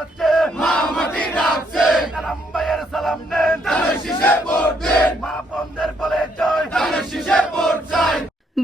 ডাকছে মা মাটি ডাকছে। কালাম ভাইয়ের সালাম নেন। ধানের শীষে ভোট দিন। মা বন্ধের বলে জয়। ধানের শীষে ভোট চাই।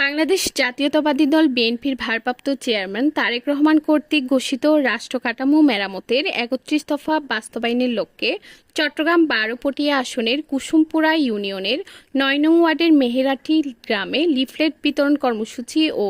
বাংলাদেশ জাতীয়তাবাদী দল বিএনপির ভারপ্রাপ্ত চেয়ারম্যান তারেক রহমান কর্তৃক ঘোষিত রাষ্ট্র কাঠামো মেরামতের একত্রিশ দফা বাস্তবায়নের লক্ষ্যে চট্টগ্রাম বারোপটিয়া আসনের কুসুমপুরা ইউনিয়নের নয় নং ওয়ার্ডের মেহেরাটি গ্রামে লিফলেট বিতরণ কর্মসূচি ও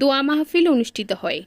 দোয়া মাহফিল অনুষ্ঠিত হয়।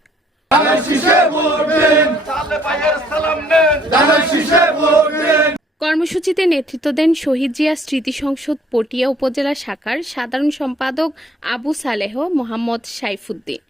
কর্মসূচিতে নেতৃত্ব দেন শহীদ জিয়া স্মৃতি সংসদ পটিয়া উপজেলা শাখার সাধারণ সম্পাদক আবু সালেহ মোহাম্মদ সাইফুদ্দিন।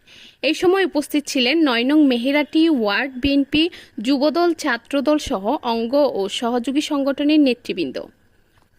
এই সময় উপস্থিত ছিলেন নয় নং মেহেরাটি ওয়ার্ড বিএনপি যুবদল, ছাত্রদল সহ অঙ্গ ও সহযোগী সংগঠনের নেতৃবৃন্দ।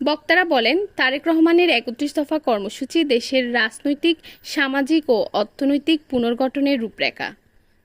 বক্তারা বলেন, তারেক রহমানের একত্রিশ দফা কর্মসূচি দেশের রাজনৈতিক, সামাজিক ও অর্থনৈতিক পুনর্গঠনের রূপরেখা।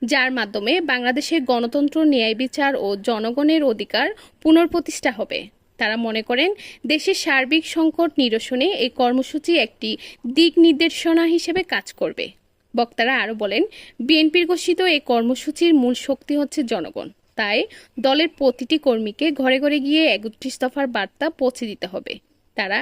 যার মাধ্যমে বাংলাদেশের গণতন্ত্র ন্যায় বিচার ও জনগণের অধিকার পুনঃপ্রতিষ্ঠা হবে। তারা মনে করেন, দেশের সার্বিক সংকট নিরসনে এই কর্মসূচি একটি দিক নির্দেশনা হিসেবে কাজ করবে। বক্তারা আরও বলেন, বিএনপির ঘোষিত এই কর্মসূচির মূল শক্তি হচ্ছে জনগণ। তাই দলের প্রতিটি কর্মীকে ঘরে ঘরে গিয়ে একত্রিশ দফার বার্তা পৌঁছে দিতে হবে। তারা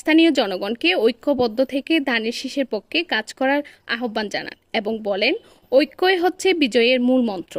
স্থানীয় জনগণকে ঐক্যবদ্ধ থেকে ধানের শীষের পক্ষে কাজ করার আহ্বান জানান এবং বলেন, ঐক্যই হচ্ছে বিজয়ের মূল মন্ত্র।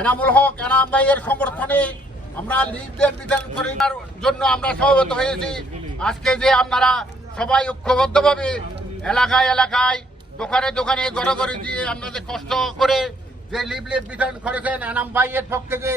এনামুল হক, এনাম ভাইয়ের সমর্থনে আমরা লিডদের বিধান করার জন্য আমরা সমবেত হয়েছি। আজকে যে আপনারা সবাই ঐক্যবদ্ধভাবে এলাকায় এলাকায়, দোকানে দোকানে ঘরে ঘরে দিয়ে আপনাদের কষ্ট করে যে লিফলেট বিধান করেছেন, এনাম ভাইয়ের পক্ষে যে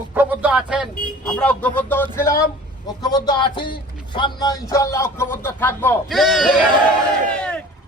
ঐক্যবদ্ধ আছেন। আমরা ঐক্যবদ্ধ ছিলাম, ঐক্যবদ্ধ আছি, সামনে ইনশাল্লাহ ঐক্যবদ্ধ থাকব।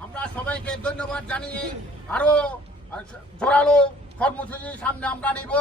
আমরা সবাইকে ধন্যবাদ জানিয়ে আরও জোরালো কর্মসূচি সামনে আমরা নিব।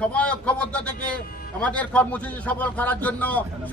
সবাই ঐক্যবদ্ধ থেকে আমাদের কর্মসূচি সফল করার জন্য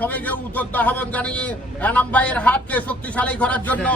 সবাইকে উদ্যোক্ত আহ্বান জানিয়ে এনাম ভাইয়ের হাতকে শক্তিশালী করার জন্য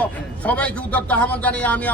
সবাইকে উদ্যোক্ত আহ্বান জানিয়ে আমি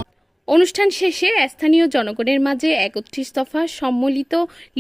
অনুষ্ঠান শেষে স্থানীয় জনগণের মাঝে একত্রিশ দফা সম্মিলিত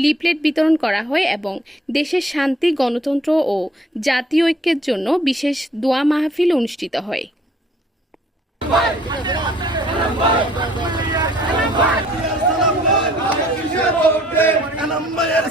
লিপলেট বিতরণ করা হয় এবং দেশের শান্তি, গণতন্ত্র ও জাতীয় ঐক্যের জন্য বিশেষ দোয়া মাহফিল অনুষ্ঠিত হয়।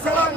সালাম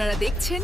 আপনারা দেখছেন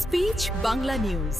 স্পিচ বাংলা নিউজ।